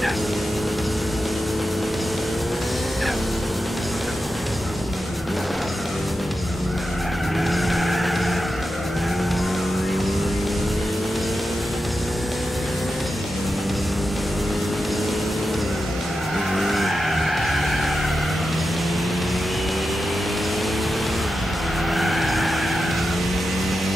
Yeah.